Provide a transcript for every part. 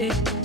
day.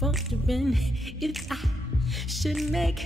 wondering if I should make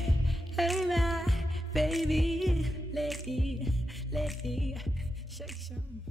her my baby, lady, lady, shake some.